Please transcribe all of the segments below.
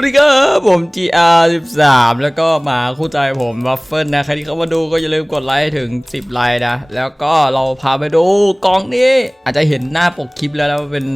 วัสดีครับผม GR 13แล้วก็มาคู่ใจผมวัฟเฟิลนะใครที่เข้ามาดูก็อย่าลืมกดไลค์ถึง 10 ไลค์นะ แล้วก็เราพาไปดูกล่องนี้ อาจจะเห็นหน้าปกคลิปแล้วแล้วเป็น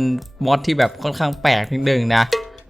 มอดที่แบบค่อนข้างแปลกนิดนึงนะ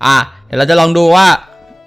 อะ เดี๋ยวเราจะลองดูว่า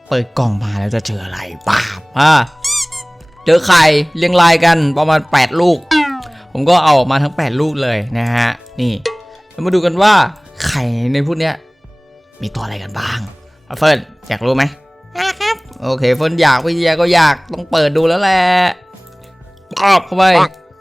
เปิดกล่องมาแล้วจะเจออะไรบ้างอะเจอไข่เรียงรายกันประมาณ 8 ลูก ผมก็เอาออกมาทั้ง 8 ลูกเลยนะฮะนี่เรามาดูกันว่าไข่ในพวกเนี้ยมีตัวอะไรกันบ้าง อะเฟิร์นอยากรู้ไหมอยากครับ โอเคเฟิร์นอยากพี่เยียก็อยากต้องเปิดดูแล้วแหละปอบเข้าไป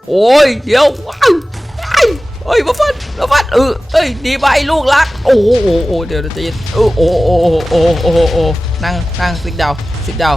โอ้ยเดี๋ยวว้าวว้าวเฮ้ยมาฟันมาฟันเออเอ้ยดีไปลูกรัก โอ้โหโอ้โหเดี๋ยวเดี๋ยวใจะเย็นโอ้โหโอ้โหโอ้โหโอ้โหโอ้โหนั่งนั่งซิกดาวซิกดาว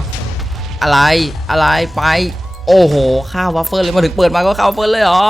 อะไรอะไรไป โอ้โหข้าววัฟเฟิลเลยมาถึงเปิดมาก็ข้าววัฟเฟิลเลยเหรอ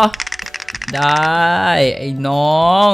ได้ไอ้น้อง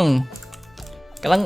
กำลัง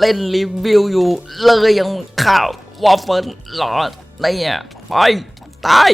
เล่นรีวิวอยู่ เลยยังข่าววอฟเฟิลหรอเนี่ยไปตาย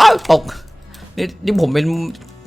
อ้าวตกนี่นี่ผมเป็น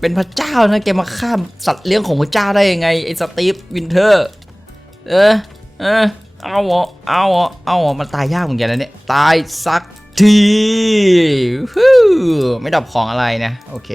เป็นพระเจ้านะแกมาข้ามสัตว์เลี้ยงของพระเจ้าได้ยังไงไอ้สตีฟวินเทอร์ เออเออเอาเหรอเอาเหรอเอาเหรอมันตายยากเหมือนกันนะเนี่ยตายสักทีฮู้ไม่ดับของอะไรนะ โอเค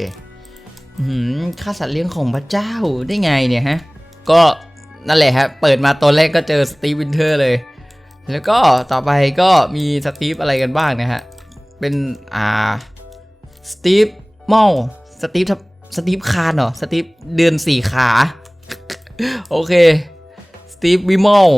อืมค่าสัตว์เลี้ยงของพระเจ้าได้ไงเนี่ยฮะ ก็ นั่นแหละฮะเปิดมาตัวแรกก็เจอสตีฟวินเทอร์เลย แล้วก็ต่อไปก็มีสตีฟอะไรกันบ้างนะฮะ เป็นอ่าสตีฟเมาสตีฟสตีฟคานเหรอสตีฟเดือนสี่ขา โอเคสตีฟวิมอล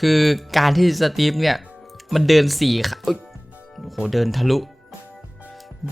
คือการที่สตีฟเนี่ย มันเดินสี่ขาโอ้โหเดินทะลุ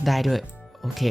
ได้ด้วย โอเค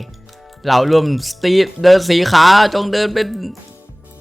เรารวมสตีฟเดินสีขาจงเดินเป็น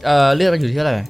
เอ่อ เลือดมันอยู่ที่เท่าไหร่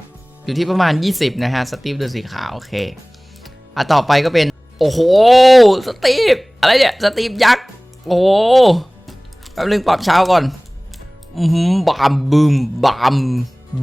อยู่ที่ประมาณ 20 นะฮะ สตีฟเดินสีขาวโอเค อะต่อไปก็เป็น โอ้โห สตีฟ อะไรเนี่ย สตีฟยักษ์ โอ้โหแป๊บนึงปรับเช้าก่อน อือหือบามบูมบาม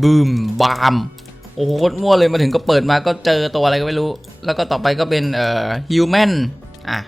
บูมบามโอ้โหคตรมั่วเลยมาถึงก็เปิดมาก็เจอตัวอะไรก็ไม่รู้ แล้วก็ต่อไปก็เป็นเอ่อฮิวแมนอะ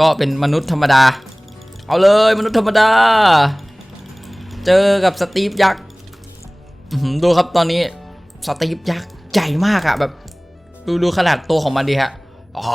ก็เป็นมนุษย์ธรรมดา เอาเลยมนุษย์ธรรมดา เจอกับสตีฟยักษ์ดูครับตอนนี้ สตีฟยักษ์ใหญ่มากอะแบบ ดูดูขนาดตัวของมันดีฮะอ๋อ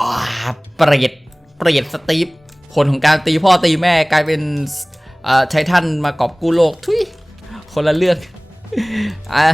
เปรตเปรตสตีฟผลของการตีพ่อตีแม่กลายเป็นไททันมากอบกู้โลกทุยคนละเรื่องอะ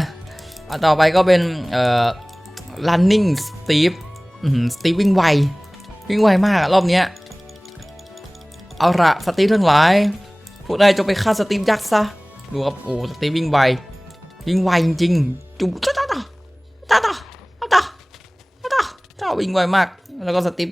อะต่อไปก็เป็นเอ่อ running Steve สตีฟวิ่งไว วิ่งไวมากอะรอบเนี้ยเอาละสตีฟทั้งหลาย พวกนายจงไปฆ่าสตีฟยักษ์ซะ ดูครับ โอ้ สตีฟวิ่งไว วิ่งไวจริงจุ๊บจ้าต่อจ้าต่อต่อต่อจ้าวิ่งไวมาก แล้วก็สติป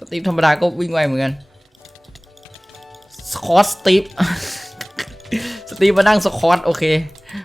สติปธรรมดาก็วิ่งไวเหมือนกันสคอตสติปสตีมานั่งสคอตโอเค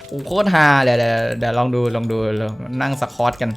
โอ้โคตรฮาเดี๋ยวเดี๋ยวลองดูลองดูลองนั่งสคอตกัน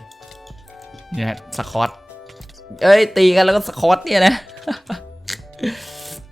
เนี่ยสคอตเอ้ยตีกันแล้วก็สคอตเนี่ยนะ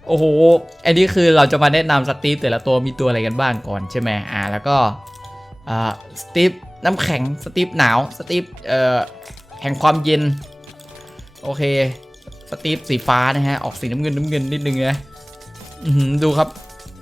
โอ้โหอันนี้คือเราจะมาแนะนำสตีฟแต่ละตัวมีตัวอะไรกันบ้างก่อนใช่ไหมอ่าแล้วก็ สตีฟน้ำแข็งสตีฟหนาวสตีฟเอ่อแห่งความเย็น โอเคสตีฟสีฟ้านะฮะ ออกสีน้ำเงินน้ำเงินนิดนึงนะดูครับ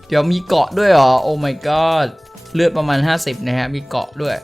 เดี๋ยวมีเกาะด้วยเหรอ โอ้ my god เลือดประมาณ 50 นะฮะ มีเกาะด้วย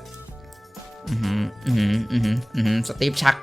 สตีฟชัก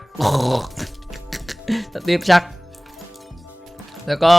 สตีฟชัก แล้วก็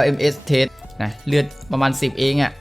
LMS test นะ เลือดประมาณ 10 เองอะ่ะ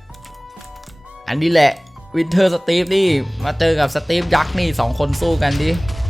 อันนี้แหละ วินเทอร์สตีฟนี่มาเจอกับสตีฟยักษ์นี่สองคนสู้กันดิ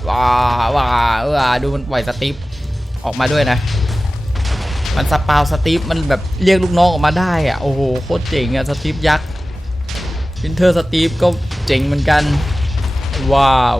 ว้าว้าว้าดูมันปล่อยสตีฟออกมาด้วยนะ มันสปาวสตีฟมันแบบเรียกลูกน้องออกมาได้อะ่ะโอ้โหโคตรเจ๋งอะ่ะสตีฟยักษ์วินเทอร์สตีฟก็เจ๋งเหมือนกัน ว้าว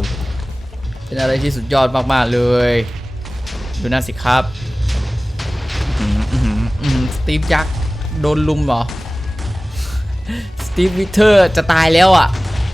เป็นอะไรที่สุดยอดมากๆเลย ดูนั่นสิครับสตีฟยักษ์โดนลุมเหรอส ตีฟวิเทอร์จะตายแล้วอะ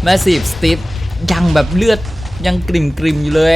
แมสซีฟสตีฟยังแบบเลือดยังกริ่มกริมอยู่เลย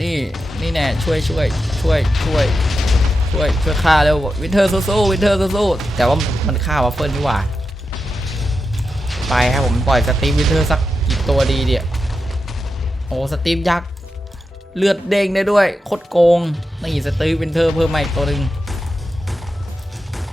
นี่นี่แน่ช่วยช่วยช่วยช่วยช่วยช่วยฆ่าแล้ววิเทอร์สู้ๆวิเทอร์สู้ๆแต่ว่ามันฆ่าวัฟเฟิลนี่หว่าไปครับผมปล่อยสตีฟวิเทอร์สักกี่ตัวดีเดียโอ้สตีฟยักษ์เลือดเด้งได้ด้วยโคตรโกงนี่สตีฟวินเทอร์เพิ่มมาอีกตัวหนึ่ง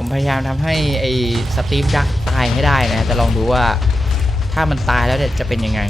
ผมพยายามทำให้ไอ้สตีฟยักษ์ตายให้ได้นะจะลองดูว่าถ้ามันตายแล้วเนี่ยจะเป็นยังไง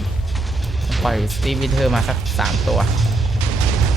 ปล่อยสตีฟวินเทอร์มาสักสามตัว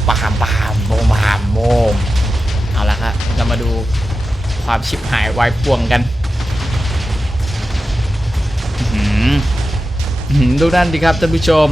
ปามปามโบมบามมาดูความชิบหายวายป่วงกันดูนั่นดิครับท่านผู้ชม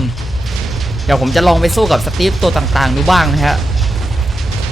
เดี๋ยวผมจะลองไปสู้กับสตีฟตัวต่างๆ ดูบ้างนะฮะ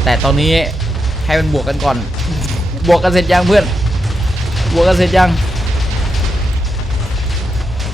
แต่ตอนนี้ให้มันบวกกันก่อน บวกกันเสร็จยังเพื่อน บวกกันเสร็จยัง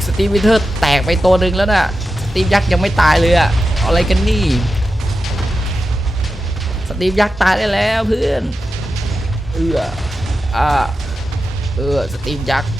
สตีวิเทอร์แตกไปตัวหนึ่งแล้วน่ะ สตีฟยักษ์ยังไม่ตายเลยอะอะไรกันนี่ สตีฟยักษ์ตายได้แล้วเพื่อน เอออ่าเออ สตีฟยักษ์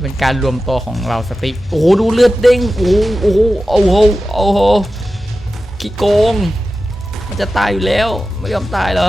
เป็นการรวมตัวของเราสตีฟโอ้โหดูเลือดเด้ง โอ้โห โอ้โห โอ้โหโอ้โหขี้โกง มันจะตายอยู่แล้ว ไม่ยอมตายเหรอ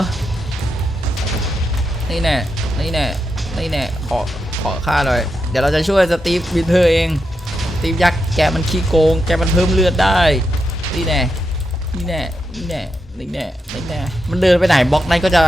นี่แน่ นี่แน่ นี่แน่ ขอ ขอค่าหน่อย เดี๋ยวเราจะช่วยสตีฟวินเทอร์เอง สตีฟยักษ์แกมันขี้โกง แกมันเพิ่มเลือดได้ นี่แน่ นี่แน่ นี่แน่ นี่แน่ นี่แน่ มันเดินไปไหนบล็อกนั้นก็จะ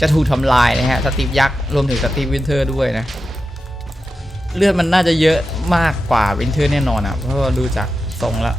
จะถูกทำลายนะฮะ สตีฟยักษ์รวมถึงสตีฟวินเทอร์ด้วยนะ เลือดมันน่าจะเยอะมากกว่าวินเทอร์แน่นอนอะ เพราะว่าดูจากทรงแล้ว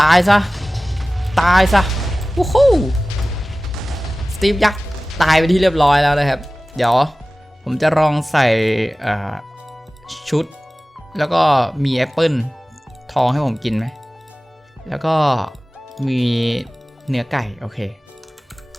ตายซะ ตายซะวู้ฮู้ สตีฟยักษ์ตายไปที่เรียบร้อยแล้วนะครับ เดี๋ยวผมจะลองใส่ชุด แล้วก็มีแอปเปิลทองให้ผมกินไหม แล้วก็มีเนื้อไก่ โอเค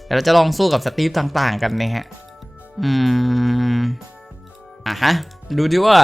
เดี๋ยวเราจะลองสู้กับสตีฟต่างๆกันนะฮะ อืมอะฮะ ดูดิว่า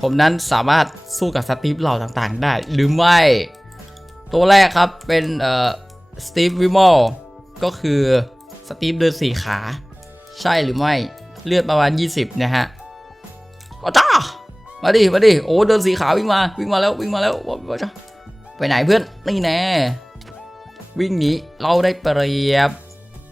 ผมนั้นสามารถสู้กับสตีฟเหล่าต่างๆ ได้ หรือไม่ ตัวแรกครับเป็นเอ่อสตีฟวิมอลก็คือ สตีฟเดินสี่ขา ใช่หรือไม่ เลือดประมาณ 20 นะฮะว้าจ้ามาดิ มาดิ โอ้เดินสีขาวิ่งมา วิ่งมาแล้ว วิ่งมาแล้วว้าว้าจ้าไปไหนเพื่อน นี่แน่ วิ่งหนี เราได้เปรียบ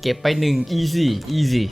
เก็บไปหนึ่ง easy easy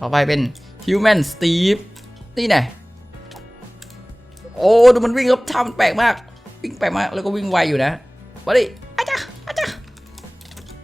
ต่อไปเป็น human steve นี่แน่โอ้ ดูมันวิ่งครับท่ามันแปลกมาก วิ่งแปลกมาก แล้วก็วิ่งไวอยู่นะ มาดิอาจ้าอาจ้า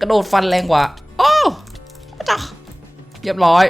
กระโดดฟันแรงกว่า โอ้อาจ้า เรียบร้อย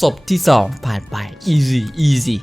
ศพที่ 2 ผ่านไป easy easy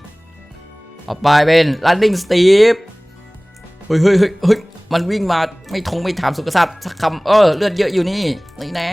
ต่อไปเป็น running steve เฮ้ยเฮ้ยเฮ้ยเฮ้ยมันวิ่งมาไม่ทงไม่ถามสุขภาพสักคำเออ เลือดเยอะอยู่นี่ นี่แน่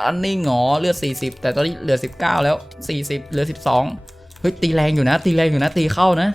อันนี้หงอเลือด 40 แต่ตอนนี้เหลือ 19 แล้ว 40 เหลือ 12 เฮ้ย ตีแรงอยู่นะ ตีแรงอยู่นะ ตีเข้านะ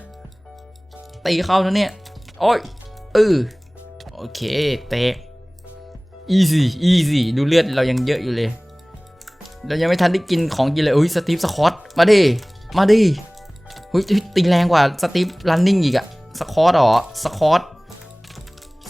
ตีเข้านะเนี่ย โอ้ยเออโอเค เตะ easy easy ดูเลือดเรายังเยอะอยู่เลย เรายังไม่ทันได้กินของกินเลยอุ้ยสตีฟสคอตมาดิมาดิเฮ้ยตีแรงกว่าสตีฟรันนิ่งอีกอะสคอตหรอสคอต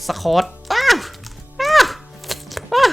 สคอตอ้าวอ้าวอ้าว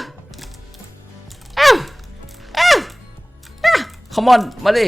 อ้าวอ้าวอ้าวคอมอนมาดิ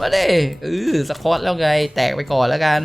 มาดิเออสคอตแล้วไงแตกไปก่อนแล้วกัน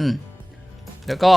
แล้วก็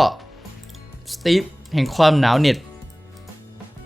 สตีฟแห่งความหนาวเหน็ด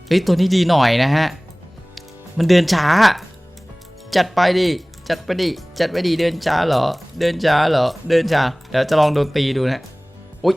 เฮ้ยตัวนี้ดีหน่อยนะฮะ มันเดินช้า จัดไปดิ จัดไปดิ จัดไปดิเดินช้าเหรอ เดินช้าเหรอ เดินช้า เดี๋ยวจะลองโดนตีดูนะอุ๊ย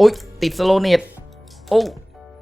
อุ๊ยติดสโลเนตโอ้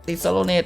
ติดสโลเนต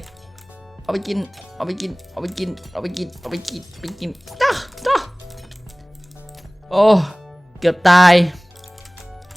เอาไปกิน เอาไปกิน เอาไปกิน เอาไปกิน เอาไปกิน ไปกินจ้าจ้าโอ้ เกือบตาย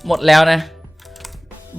หมดแล้วนะ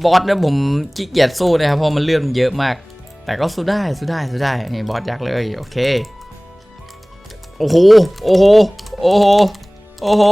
บอสเนี่ยผมขี้เกียจสู้นะครับเพราะมันเลื่อนมันเยอะมาก แต่ก็สู้ได้ สู้ได้ สู้ได้ นี่บอสยักษ์เลย โอเค โอ้โห โอ้โห โอ้โห โอ้โห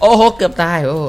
โอ้โห เกือบตาย โอ้โห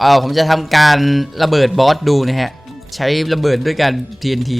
เออผมจะทำการระเบิดบอสดูนะฮะ ใช้ระเบิดด้วยการ TNT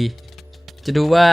จะดูว่า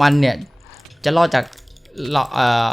มันเนี่ยจะรอดจากเราเอ่อ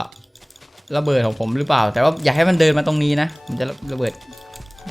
ระเบิดของผมหรือเปล่า แต่ว่าอย่าให้มันเดินมาตรงนี้นะ ผมจะระเบิด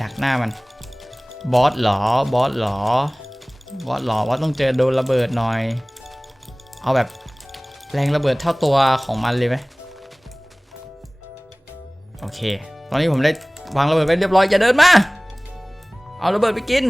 ดักหน้ามัน บอสหรอ บอสหรอ บอสหรอบอสต้องเจอโดนระเบิดหน่อย เอาแบบ แรงระเบิดเท่าตัวของมันเลยไหมโอเค ตอนนี้ผมได้วางระเบิดไปเรียบร้อยอย่าเดินมา เอาระเบิดไปกิน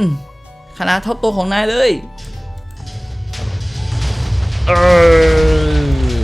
ขนาดเท่าตัวของนายเลย เออ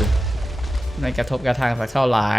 ไม่กระทบกระทั่งสักเท่าไหร่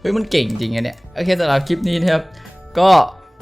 เฮ้ยมันเก่งจริงอะเนี่ย โอเคสำหรับคลิปนี้นะครับ ก็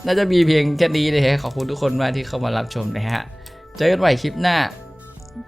น่าจะมีเพียงแค่นี้นะฮะขอบคุณทุกคนมากที่เข้ามารับชมนะฮะ เจอกันใหม่คลิปหน้า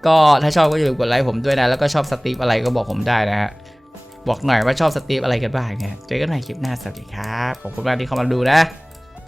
ก็ถ้าชอบก็อย่าลืมกดไลค์ผมด้วยนะ แล้วก็ชอบสตีฟอะไรก็บอกผมได้นะฮะ บอกหน่อยว่าชอบสตีฟอะไรกันบ้างเนี่ยเจอกันใหม่คลิปหน้าสวัสดีครับ ขอบคุณมากที่เข้ามาดูนะ